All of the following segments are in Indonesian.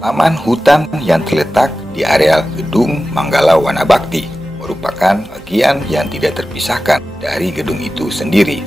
Taman hutan yang terletak di areal Gedung Manggala Wanabakti merupakan bagian yang tidak terpisahkan dari gedung itu sendiri.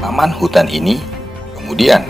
Taman hutan ini kemudian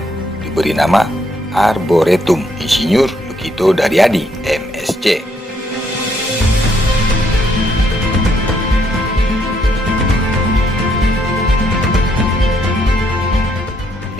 diberi nama Arboretum Insinyur Lukito Daryadi MSC.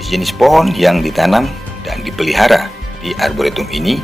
Jenis pohon yang ditanam dan dipelihara di arboretum ini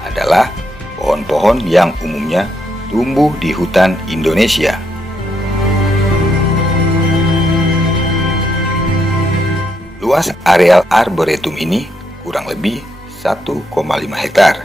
adalah pohon-pohon yang umumnya tumbuh di hutan Indonesia. Luas areal arboretum ini kurang lebih 1,5 hektar.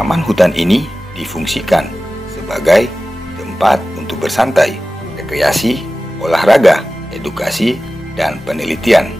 Taman hutan ini difungsikan sebagai tempat untuk bersantai, rekreasi, olahraga, edukasi, dan penelitian.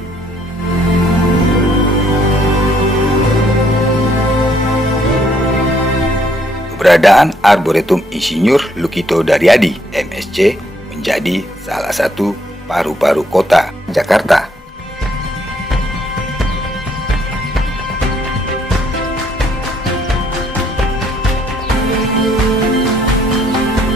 Keberadaan Arboretum Insinyur Lukito Daryadi MSC menjadi salah satu paru-paru kota Jakarta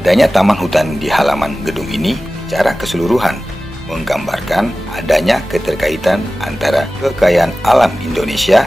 Adanya taman hutan di halaman gedung ini secara keseluruhan menggambarkan adanya keterkaitan antara kekayaan alam Indonesia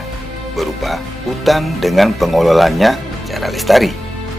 berupa hutan dengan pengelolaannya secara lestari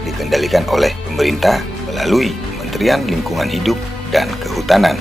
dikendalikan oleh pemerintah melalui Kementerian Lingkungan Hidup dan Kehutanan.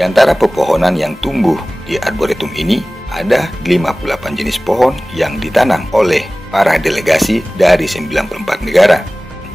Antara pepohonan yang tumbuh di arboretum ini, ada 58 jenis pohon yang ditanam oleh para delegasi dari 94 negara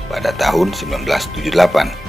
pada tahun 1978.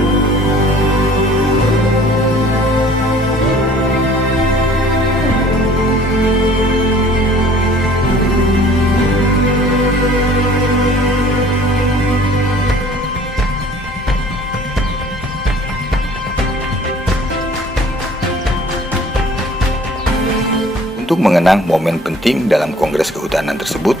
Untuk mengenang momen penting dalam Kongres Kehutanan tersebut,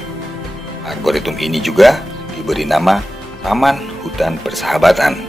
arboretum ini juga diberi nama Taman Hutan Persahabatan